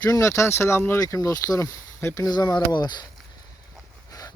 Cümleten selamünaleyküm dostlarım. Hepinize merhabalar.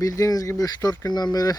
Bildiğiniz gibi 3-4 günden beri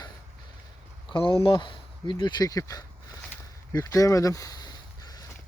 kanalıma video çekip yükleyemedim.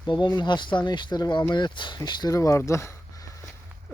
Babamın hastane işleri ve ameliyat işleri vardı.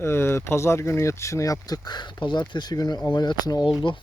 Ee, pazar günü yatışını yaptık. Pazartesi günü ameliyatını oldu.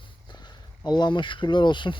Allah'ıma şükürler olsun.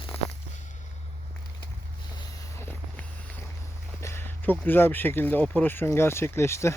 Çok güzel bir şekilde operasyon gerçekleşti.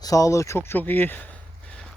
Sağlığı çok çok iyi.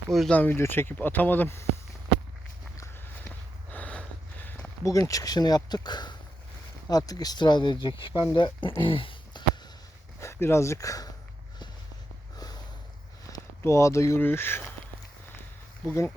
O yüzden video çekip atamadım. Bugün çıkışını yaptık. Artık istirahat edecek. Ben de birazcık doğada yürüyüş. Bugün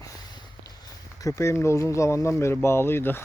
köpeğim de uzun zamandan beri bağlıydı.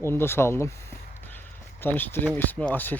Onu da saldım. Tanıştırayım ismi Asil.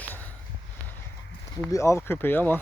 Bu bir av köpeği ama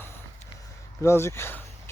birazcık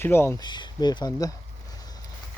kilo almış beyefendi.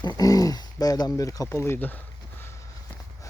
Bayağıdan beri kapalıydı.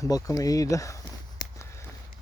Bakımı iyiydi.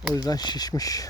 O yüzden şişmiş.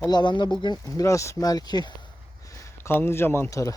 Valla ben de bugün biraz melki kanlıca mantarı.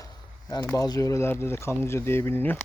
Yani bazı yörelerde de kanlıca diye biliniyor.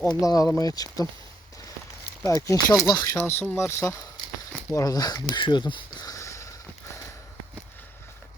Ondan aramaya çıktım. Belki inşallah şansım varsa bu arada düşüyordum.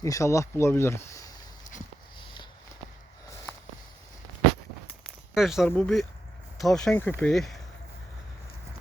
İnşallah bulabilirim. Arkadaşlar bu bir tavşan köpeği.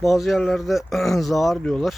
Bazı yerlerde zar diyorlar.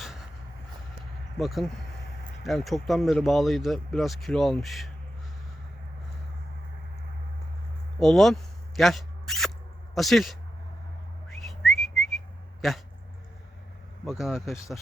Bakın. Yani çoktan beri bağlıydı. Biraz kilo almış. Oğlum gel. Asil. Gel. Bakın arkadaşlar.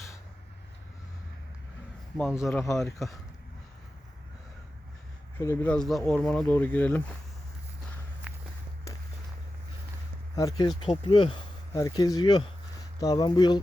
Manzara harika. Şöyle biraz da ormana doğru girelim. Herkes topluyor. Herkes yiyor. Daha ben bu yıl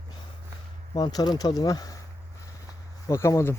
mantarın tadına bakamadım.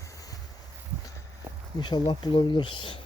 İnşallah bulabiliriz.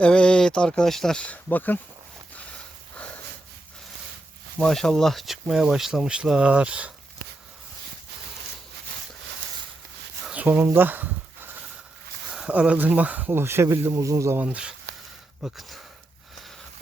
Evet arkadaşlar bakın. Maşallah çıkmaya başlamışlar. Sonunda aradığıma ulaşabildim uzun zamandır. Bakın.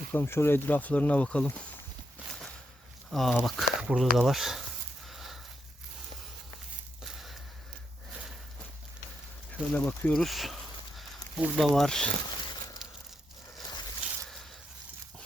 Bakalım şöyle etraflarına bakalım. Aa bak burada da var. Şöyle bakıyoruz. Burada var.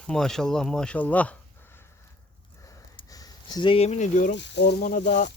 Maşallah maşallah. Size yemin ediyorum ormana daha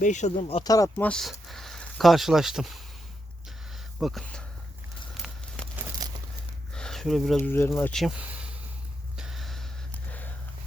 5 adım atar atmaz karşılaştım. Bakın. Şöyle biraz üzerini açayım.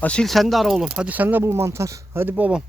Asil sen de ara oğlum. Hadi sen de bul mantar. Hadi babam.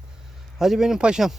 Hadi benim paşam.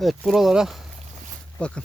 Evet buralara bakın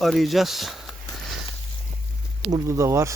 arayacağız. Burada da var.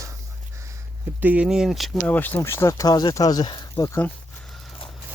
Hep de yeni yeni çıkmaya başlamışlar. Taze taze. Bakın.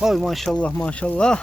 Ay maşallah maşallah.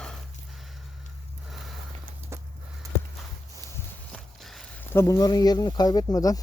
Da bunların yerini kaybetmeden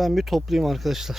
ben bir toplayayım arkadaşlar.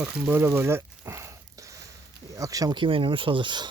Bakın böyle böyle akşamki menümüz hazır.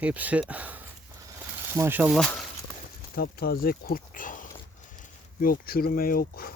Hepsi maşallah taptaze kurt yok çürüme yok.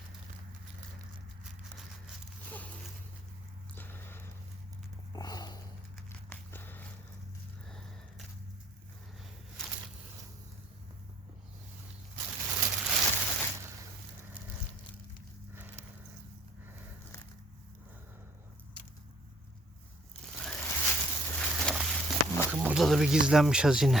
Burada bir gizlenmiş hazine.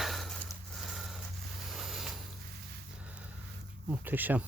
Muhteşem.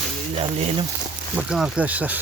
Şöyle ilerleyelim. Bakın arkadaşlar.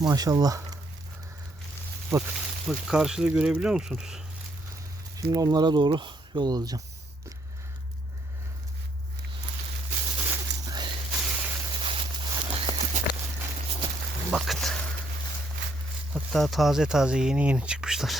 Maşallah. Bak, bak karşıda görebiliyor musunuz? Şimdi onlara doğru yol alacağım. Bakın. Hatta taze taze yeni yeni çıkmışlar.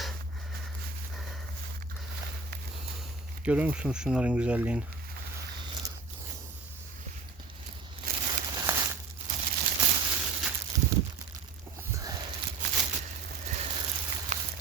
Görüyor musunuz şunların güzelliğini?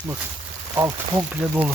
Bak alt komple dolu.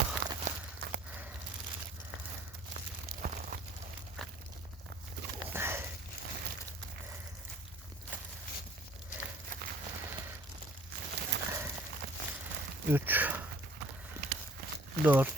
4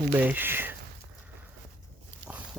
5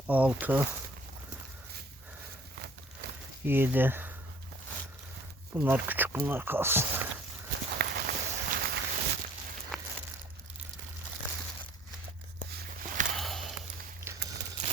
6 7 Bunlar küçük bunlar kalsın.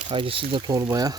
Haydi siz de torbaya.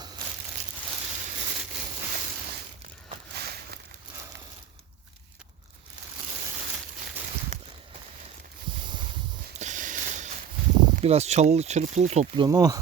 Biraz çalılı çırpılı topluyorum ama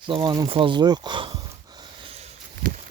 zamanım fazla yok.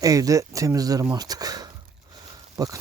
Evde temizlerim artık. Bakın.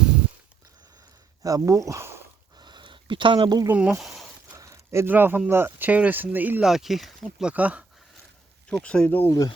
Ya bu bir tane buldum mu etrafında çevresinde illaki mutlaka çok sayıda oluyor.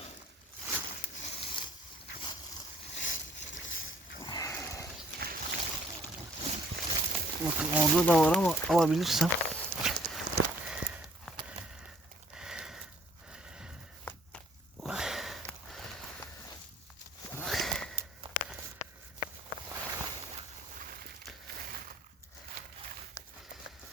Bakın orada da var ama alabilirsem.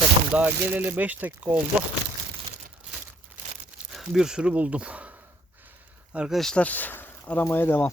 Bakın daha geleli 5 dakika oldu. Bir sürü buldum. Arkadaşlar aramaya devam.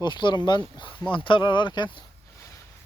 Dostlarım ben mantar ararken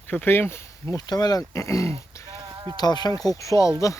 köpeğim muhtemelen bir tavşan kokusu aldı.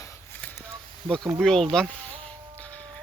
Bakın bu yoldan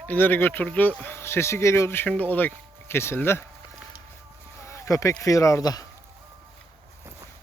ileri götürdü. Sesi geliyordu. Şimdi o da kesildi. Köpek firarda.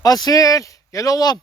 Asil! Gel oğlum.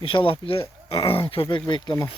İnşallah bir de köpek beklemem.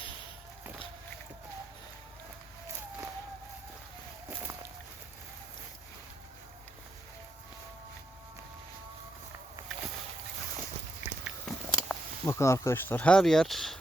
Bakın arkadaşlar her yer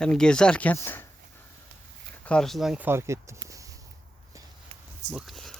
yani gezerken karşıdan fark ettim. Bakın.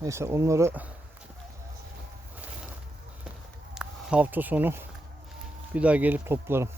Neyse onları hafta sonu bir daha gelip toplarım.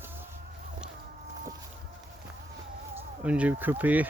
Önce bir köpeği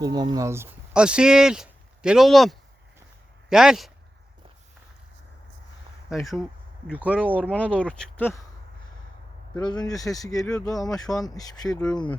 bulmam lazım. Asil! Gel oğlum. Gel. Yani şu yukarı ormana doğru çıktı. Biraz önce sesi geliyordu ama şu an hiçbir şey duyulmuyor.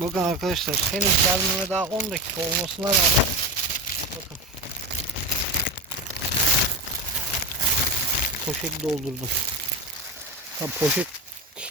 Bakın arkadaşlar henüz gelmeme daha 10 dakika olmasına rağmen bakın poşet doldurdum. Ha, poşet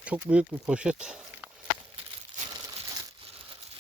çok büyük bir poşet.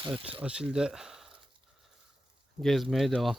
Evet Asil de gezmeye devam.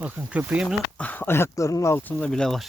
Bakın köpeğimin ayaklarının altında bile var.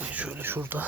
Ay Şöyle şurada.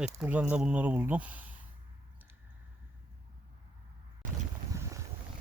Evet buradan da bunları buldum.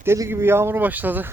Deli gibi yağmur başladı.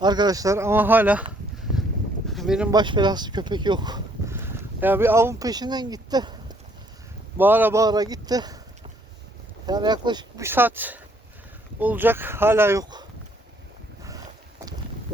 Arkadaşlar ama hala benim baş belası köpek yok. Ya bir avın peşinden gitti. Bağıra bağıra gitti. Yani yaklaşık bir saat olacak hala yok.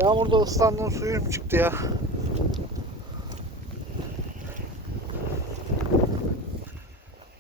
Yağmurda ıslandım suyum çıktı ya.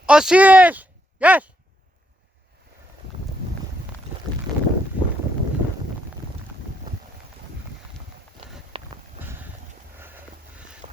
Asil! Gel!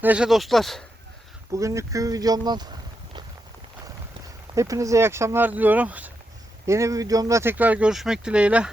Neyse dostlar. Bugünlük videomdan hepinize iyi akşamlar diliyorum. Yeni bir videomda tekrar görüşmek dileğiyle.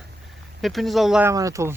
Hepiniz Allah'a emanet olun.